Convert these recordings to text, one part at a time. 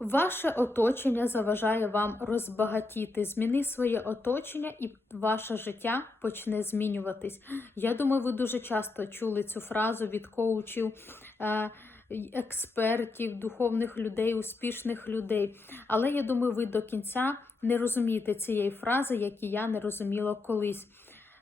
Ваше оточення заважає вам розбагатіти. Зміни своє оточення, і ваше життя почне змінюватись. Я думаю, ви дуже часто чули цю фразу від коучів, е, експертів, духовних людей, успішних людей. Але я думаю, ви до кінця не розумієте цієї фрази, як і я не розуміла колись.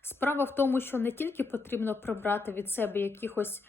Справа в тому, що не тільки потрібно прибрати від себе якихось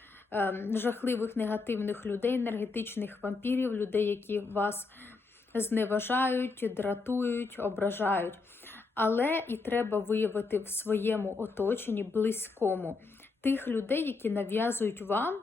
жахливих негативних людей, енергетичних вампірів, людей, які вас зневажають, дратують, ображають. Але і треба виявити в своєму оточенні близькому тих людей, які нав'язують вам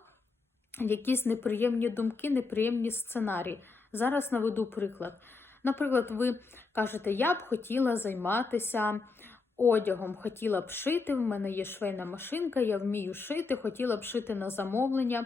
якісь неприємні думки, неприємні сценарії. Зараз наведу приклад. Наприклад, ви кажете, я б хотіла займатися одягом, хотіла б шити, в мене є швейна машинка, я вмію шити, хотіла б шити на замовлення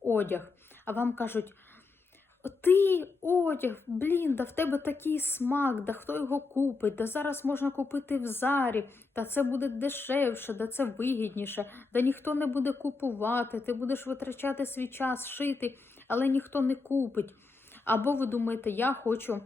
одяг. А вам кажуть, ти одяг, блін, да в тебе такий смак, да хто його купить, да зараз можна купити в зарі, та це буде дешевше, да це вигідніше, да ніхто не буде купувати, ти будеш витрачати свій час шити, але ніхто не купить. Або ви думаєте, я хочу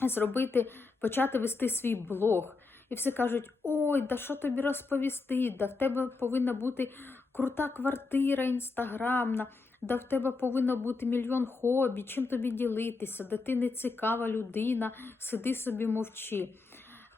зробити, почати вести свій блог. І всі кажуть: ой, да що тобі розповісти? Да в тебе повинна бути крута квартира інстаграмна, да в тебе повинно бути мільйон хобі, чим тобі ділитися, да ти не цікава людина, сиди собі мовчи.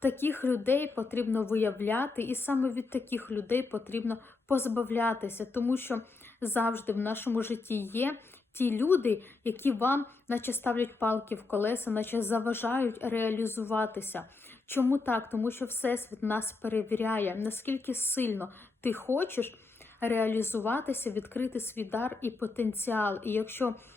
Таких людей потрібно виявляти, і саме від таких людей потрібно позбавлятися, тому що завжди в нашому житті є ті люди, які вам, наче ставлять палки в колеса, наче заважають реалізуватися. Чому так? Тому що Всесвіт нас перевіряє, наскільки сильно ти хочеш реалізуватися, відкрити свій дар і потенціал. І якщо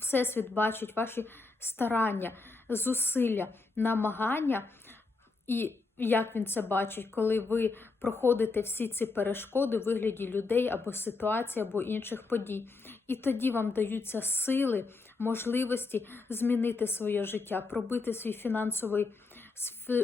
Всесвіт бачить ваші старання, зусилля, намагання, і як він це бачить, коли ви проходите всі ці перешкоди у вигляді людей або ситуацій, або інших подій. І тоді вам даються сили, можливості змінити своє життя, пробити свій фінансовий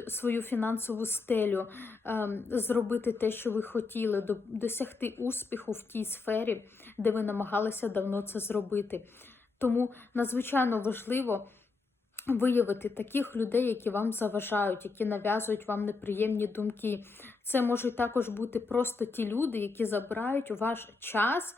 свою фінансову стелю, ем, зробити те, що ви хотіли, досягти успіху в тій сфері, де ви намагалися давно це зробити. Тому надзвичайно важливо виявити таких людей, які вам заважають, які нав'язують вам неприємні думки. Це можуть також бути просто ті люди, які забирають ваш час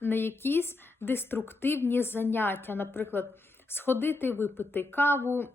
на якісь деструктивні заняття, наприклад, сходити випити каву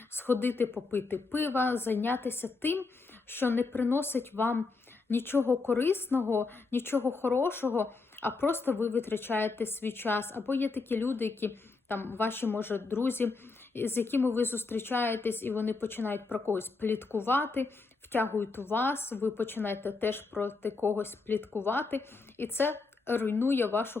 сходити попити пива, зайнятися тим, що не приносить вам нічого корисного, нічого хорошого, а просто ви витрачаєте свій час. Або є такі люди, які там ваші, може, друзі, з якими ви зустрічаєтесь, і вони починають про когось пліткувати, втягують вас, ви починаєте теж проти когось пліткувати, і це руйнує вашу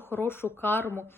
хорошу карму.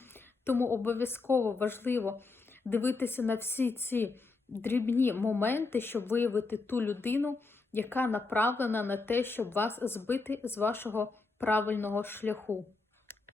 Тому обов'язково важливо дивитися на всі ці дрібні моменти, щоб виявити ту людину, яка направлена на те, щоб вас збити з вашого правильного шляху.